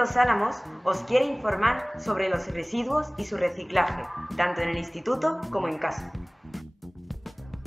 Los Álamos os quiere informar sobre los residuos y su reciclaje, tanto en el instituto como en casa.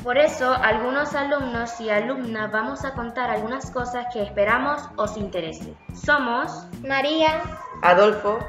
Por eso, algunos alumnos y alumnas vamos a contar algunas cosas que esperamos os interese. Somos María, Adolfo,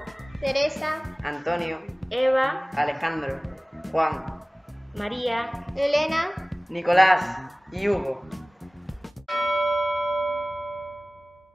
Teresa, Antonio, Eva, Alejandro, Juan, María, Elena, Nicolás y Hugo.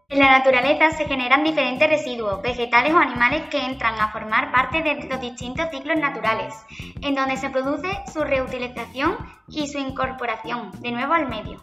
En la naturaleza se generan diferentes residuos, vegetales o animales que entran a formar parte de los distintos ciclos naturales, en donde se produce su reutilización y su incorporación de nuevo al medio.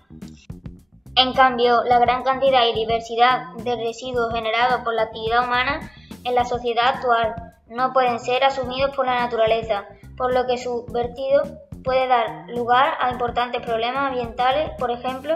En cambio, la gran cantidad y diversidad de residuos generados por la actividad humana en la sociedad actual no pueden ser asumidos por la naturaleza, por lo que su vertido puede dar lugar a importantes problemas ambientales, por ejemplo,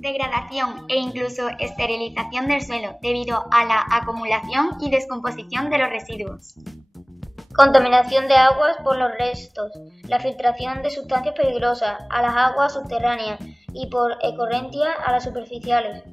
degradación e incluso esterilización del suelo debido a la acumulación y descomposición de los residuos. Contaminación de aguas por los restos, la filtración de sustancias peligrosas a las aguas subterráneas y por ecorrentia a las superficiales.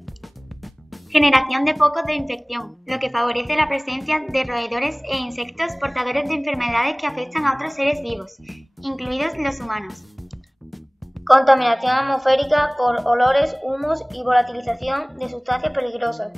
Generación de focos de infección, lo que favorece la presencia de roedores e insectos portadores de enfermedades que afectan a otros seres vivos, incluidos los humanos. Contaminación atmosférica por olores, humos y volatilización de sustancias peligrosas.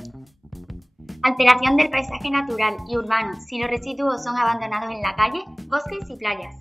Alteración del paisaje natural y urbano si los residuos son abandonados en la calle, bosques y playas.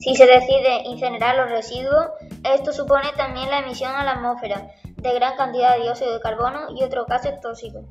Si se decide incinerar los residuos, esto supone también la emisión a la atmósfera de gran cantidad de dióxido de carbono y otros gases tóxicos.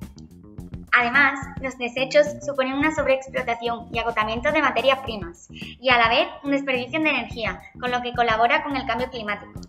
Además, los desechos suponen una sobreexplotación y agotamiento de materias primas, y a la vez un desperdicio de energía, con lo que colabora con el cambio climático.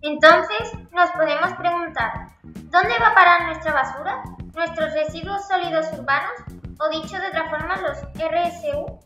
Entonces, nos podemos preguntar, ¿dónde va a parar nuestra basura? ¿Nuestros residuos sólidos urbanos? O dicho de otra forma, los RSU.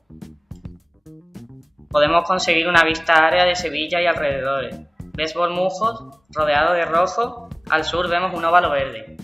Podemos conseguir una vista área de Sevilla y alrededores. ¿Ves Bormujos, rodeado de rojo? Al sur vemos un óvalo verde.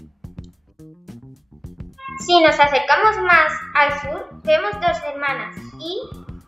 Si nos acercamos más al sur, vemos dos hermanas y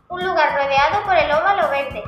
un lugar rodeado por el óvalo verde.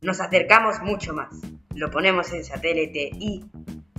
Nos acercamos mucho más. Lo ponemos en satélite y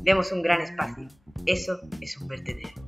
vemos un gran espacio. Eso es un vertedero.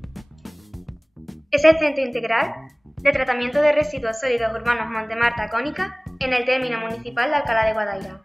Es el Centro Integral de Tratamiento de Residuos Sólidos Urbanos Montemarta Cónica en el término municipal de Alcalá de Guadaira.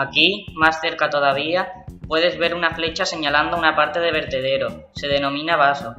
Aquí, más cerca todavía, puedes ver una flecha señalando una parte de vertedero. Se denomina vaso.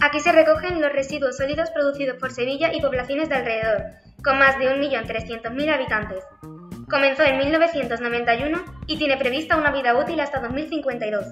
Aquí se recogen los residuos sólidos producidos por Sevilla y poblaciones de alrededor, con más de 1.300.000 habitantes. Comenzó en 1991 y tiene prevista una vida útil hasta 2052.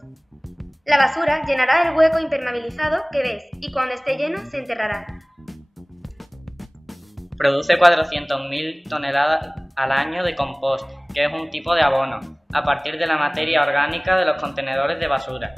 La basura llenará el hueco impermeabilizado que ves y cuando esté lleno se enterrará. Produce 400.000 toneladas al año de compost, que es un tipo de abono, a partir de la materia orgánica de los contenedores de basura.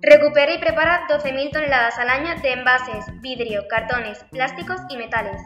Recupera y prepara 12.000 toneladas al año de envases, vidrio, cartones, plásticos y metales.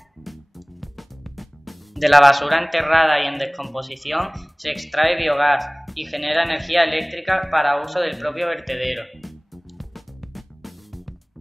De la basura enterrada y en descomposición se extrae biogás y genera energía eléctrica para uso del propio vertedero.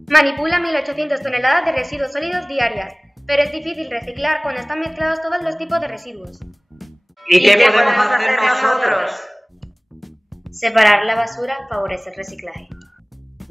Manipula 1.800 toneladas de residuos sólidos diarias, pero es difícil reciclar cuando están mezclados todos los tipos de residuos. ¿Y qué podemos hacer nosotros? Separar la basura favorece el reciclaje.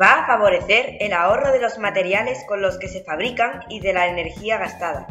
Va a favorecer el ahorro de los materiales con los que se fabrican y de la energía gastada.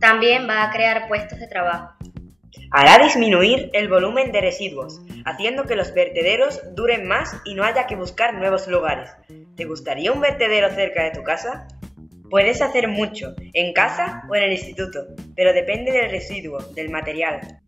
También va a crear puestos de trabajo. Hará disminuir el volumen de residuos, haciendo que los vertederos duren más y no haya que buscar nuevos lugares. ¿Te gustaría un vertedero cerca de tu casa? Puedes hacer mucho, en casa o en el instituto, pero depende del residuo, del material.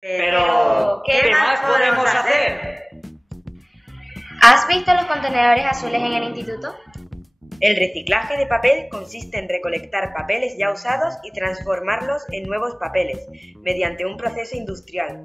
Pero, ¿qué más podemos hacer? ¿Has visto los contenedores azules en el instituto? El reciclaje de papel consiste en recolectar papeles ya usados y transformarlos en nuevos papeles, mediante un proceso industrial.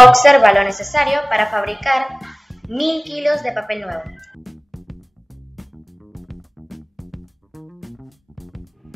Observa lo necesario para fabricar 1000 kilos de papel nuevo.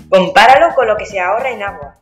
Compáralo con lo que se ahorra en agua.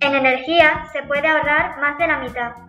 En energía se puede ahorrar más de la mitad.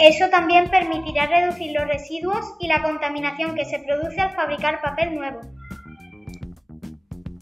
Eso también permitirá reducir los residuos y la contaminación que se produce al fabricar papel nuevo.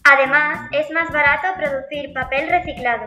Además, es más barato producir papel reciclado.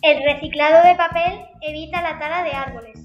El reciclado de papel evita la tala de árboles.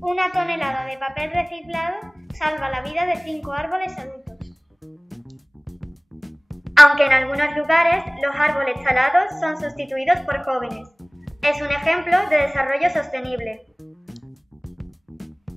Una tonelada de papel reciclado salva la vida de 5 árboles adultos. Aunque en algunos lugares los árboles talados son sustituidos por jóvenes. Es un ejemplo de desarrollo sostenible.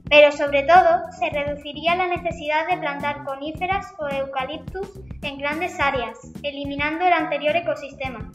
Pero sobre todo, se reduciría la necesidad de plantar coníferas o eucaliptus en grandes áreas, eliminando el anterior ecosistema.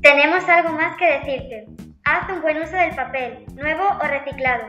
Tenemos algo más que decirte. Haz un buen uso del papel, nuevo o reciclado.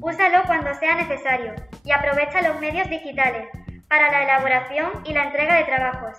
Úsalo cuando sea necesario y aprovecha los medios digitales para la elaboración y la entrega de trabajos.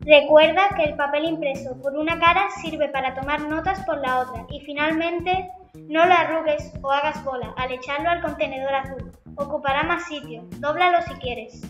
Recuerda que el papel impreso por una cara sirve para tomar notas por la otra y finalmente no lo arrugues o hagas bola al echarlo al contenedor azul. Ocupará más sitio. Dóblalo si quieres.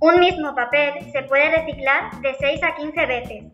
Un mismo papel se puede reciclar de 6 a 15 veces.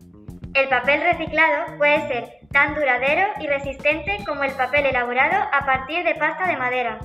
El papel reciclado puede ser tan duradero y resistente como el papel elaborado a partir de pasta de madera.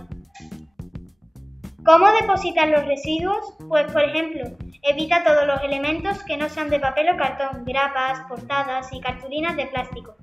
¿Cómo depositar los residuos? Pues por ejemplo, evita todos los elementos que no sean de papel o cartón, grapas, portadas y cartulinas de plástico.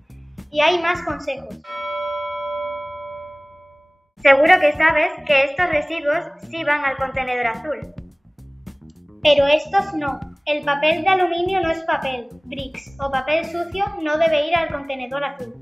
Y hay más consejos. Seguro que sabes que estos residuos sí van al contenedor azul. Pero estos no. El papel de aluminio no es papel. Bricks o papel sucio no debe ir al contenedor azul.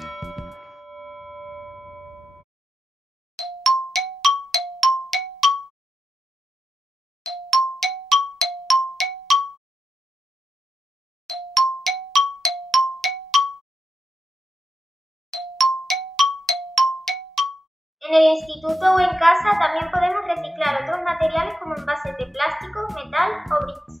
En el instituto o en casa también podemos reciclar otros materiales como envases de plástico, metal o bricks.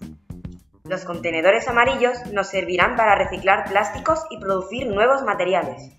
Los contenedores amarillos nos servirán para reciclar plásticos y producir nuevos materiales.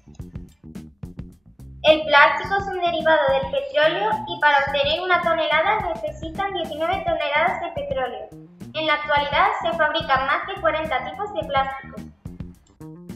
El plástico es un derivado del petróleo y para obtener una tonelada necesitan 19 toneladas de petróleo. En la actualidad se fabrican más de 40 tipos de plástico.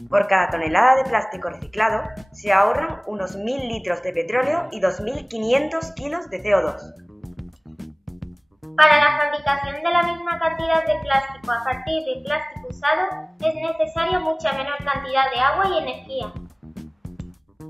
Por cada tonelada de plástico reciclado se ahorran unos 1.000 litros de petróleo y 2.500 kilos de CO2. Para la fabricación de la misma cantidad de plástico a partir de plástico usado es necesaria mucha menor cantidad de agua y energía.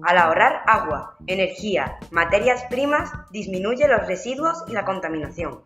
Al ahorrar agua, energía, materias primas, disminuye los residuos y la contaminación.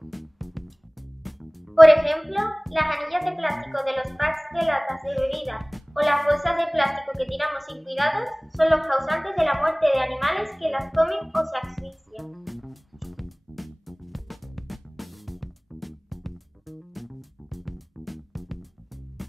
Por ejemplo, las anillas de plástico de los packs de latas de bebida o las bolsas de plástico que tiramos sin cuidado son los causantes de la muerte de animales que las comen o se asfixian.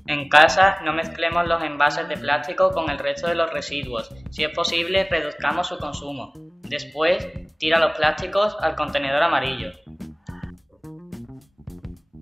En casa no mezclemos los envases de plástico con el resto de los residuos. Si es posible, reduzcamos su consumo. Después, tira los plásticos al contenedor amarillo.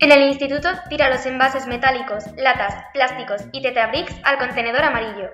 En el instituto, tira los envases metálicos, latas, plásticos y tetrabricks al contenedor amarillo.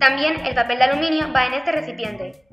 También el papel de aluminio va en este recipiente.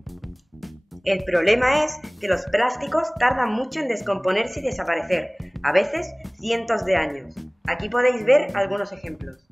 El problema es que los plásticos tardan mucho en descomponerse y desaparecer, a veces cientos de años. Aquí podéis ver algunos ejemplos.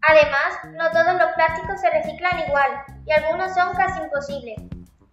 Además, no todos los plásticos se reciclan igual y algunos son casi imposibles.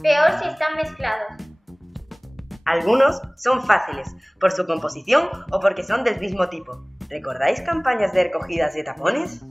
Peor si están mezclados. Algunos son fáciles, por su composición o porque son del mismo tipo. ¿Recordáis campañas de recogidas de tapones?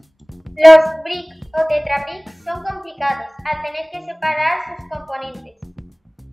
Los brick o tetrabrick son complicados al tener que separar sus componentes.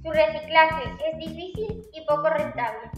Su reciclaje es difícil y poco rentable.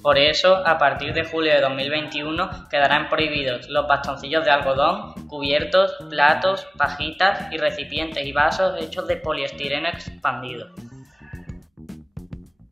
Por eso, a partir de julio de 2021 quedarán prohibidos los bastoncillos de algodón, cubiertos, platos, pajitas y recipientes y vasos hechos de poliestireno expandido.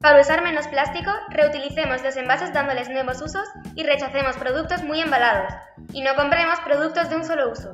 Para usar menos plástico, reutilicemos los envases dándoles nuevos usos y rechacemos productos muy embalados. Y no compremos productos de un solo uso.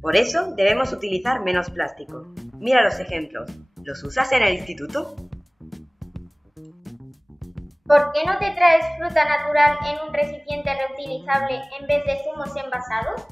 Por eso debemos utilizar menos plástico. Mira los ejemplos. ¿Los usas en el instituto? ¿Por qué no te traes fruta natural en un recipiente reutilizable en vez de zumos envasados?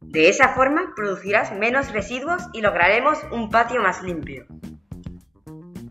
De esa forma producirás menos residuos y lograremos un patio más limpio.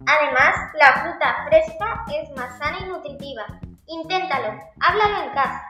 Además, la fruta fresca es más sana y nutritiva. Inténtalo, háblalo en casa.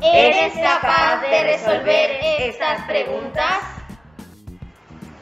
¿Eres capaz de resolver estas preguntas?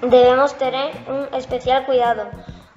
Debemos tener un especial cuidado.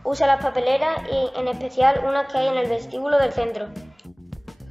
Usa las papeleras y en especial unas que hay en el vestíbulo del centro.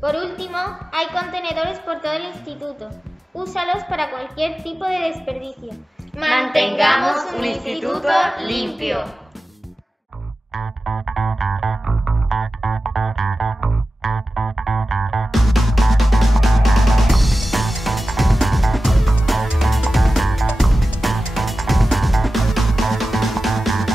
Por último, hay contenedores por todo el instituto. Úsalos para cualquier tipo de desperdicio. Mantengamos un instituto limpio.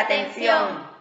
Atención.